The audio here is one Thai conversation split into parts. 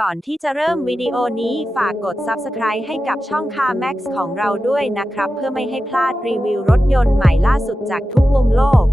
ก่อนที่จะเริ่มวิดีโอนี้ฝากกด Subscribe ให้กับช่อง Car Max ของเราด้วยนะครับ เพื่อไม่ให้พลาดรีวิวรถยนต์ใหม่ล่าสุดจากทุกมุมโลก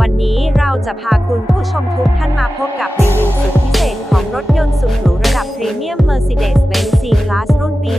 วันนี้เราจะพาคุณผู้ชมทุกท่านมาพบกับรีวิวสุดพิเศษของรถยนต์สุดหรูระดับพรีเมียม Mercedes-Benz C-Class รุ่นปี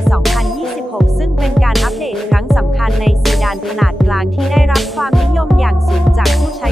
2026 ซึ่งเป็นการอัปเดตครั้งสำคัญในซีดานขนาดกลางที่ได้รับความนิยมอย่างสูงจากผู้ใช้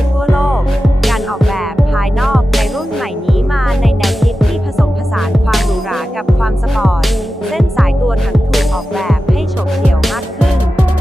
ฉบเฉี่ยวมากขึ้น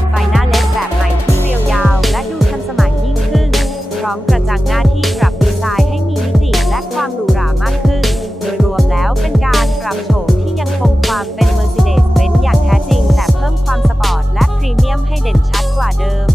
ไฟหน้าเลดแบบใหม่ที่เรียวยาว และดูทันสมัยยิ่งขึ้น พร้อมกระจังหน้าที่ปรับดีไซน์ให้มีมิติและความหรูหรามากขึ้น โดยรวมแล้วเป็นการปรับโฉมที่ยังคงความเป็น Mercedes-Benz อย่างแท้จริง แต่เพิ่มความสปอร์ตและพรีเมียมให้เด่นชัดกว่าเดิม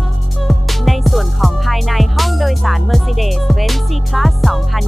ในส่วนของภายในห้องโดยสาร Mercedes-Benz C-Class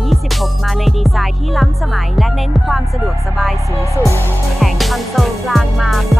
2026 มาในดีไซน์ที่ล้ำสมัยและเน้นความสะดวกสบายสูงสุด แผงคอนโซลกลางมาพ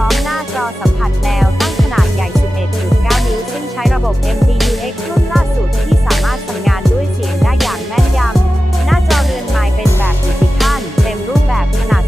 ระบบ MBUX รุ่นล่าสุดที่สามารถทำงานด้วยเสียงได้อย่างแม่นยำ หน้าจอเรือนไม้เป็นแบบดิจิทัลเต็มรูปแบบขนาด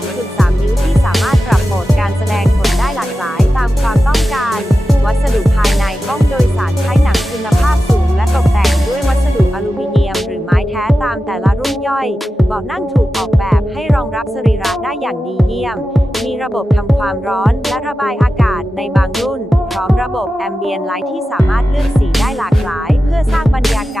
12.3 นิ้วที่สามารถปรับโหมดการแสดงผลได้หลากหลายตามความต้องการ วัสดุภายในห้องโดยสารใช้หนังคุณภาพสูง และตกแต่งด้วยวัสดุอลูมิเนียม หรือไม้แท้ตามแต่ละรุ่นย่อยเบาะนั่งถูกออกแบบให้รองรับสรีระได้อย่างดีเยี่ยม มีระบบทำความร้อนและระบายอากาศในบางรุ่น พร้อมระบบแอมเบียนไลท์ที่สามารถเลือกสีได้หลากหลาย เพื่อสร้างบรรยาก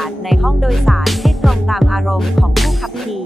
าศในห้องโดยสารให้ตรงตามอารมณ์ของผู้ขับขี่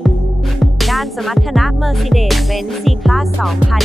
ด้านสมรรถนะ Mercedes-Benz C-Class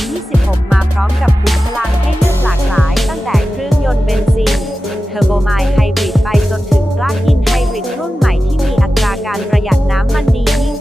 2026 มาพร้อมกับขุมพลังให้เลือกหลากหลาย ตั้งแต่เครื่องยนต์เบนซินเทอร์โบไมล์ไฮบริดไปจนถึงปลั๊กอินไฮบริดรุ่นใหม่ที่มีอัตราการประหยัดน้ำมันดียิ่ง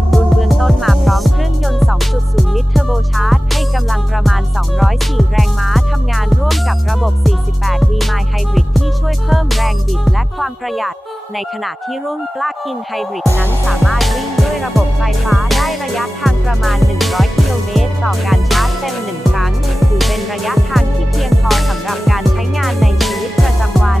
ความประหยัด ในขณะที่รุ่นปลั๊กอินไฮบริดนั้นสามารถวิ่งด้วยระบบไฟฟ้าได้ระยะทางประมาณ 100 กิโลเมตร ต่อการชาร์จเต็มหนึ่งครั้ง ถือเป็นระยะทางที่เพียงพอสำหรับการใช้งานในชีวิตประจำวัน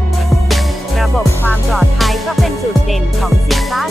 ระบบความปลอดภัยก็เป็นจุดเด่นของ c c l a s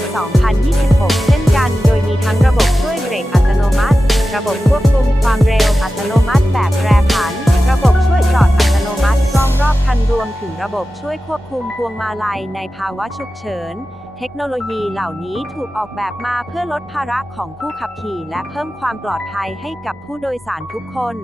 2026 เช่นกัน โดยมีทั้งระบบช่วยเบรกอัตโนมัติ ระบบควบคุมความเร็วอัตโนมัติแบบแร วมถึงระบบช่วยควบคุมพวงมาลัยในภาวะฉุกเฉิน เทคโนโลยีเหล่านี้ถูกออกแบบมาเพื่อลดภาระของผู้ขับขี่และเพิ่มความปลอดภัยให้กับผู้โดยสารทุกคน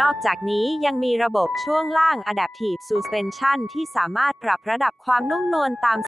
นอกจากนี้ยังมีระบบช่วงล่าง Adaptive Suspension ที่สามารถปรับระดับความนุ่มนวลตาม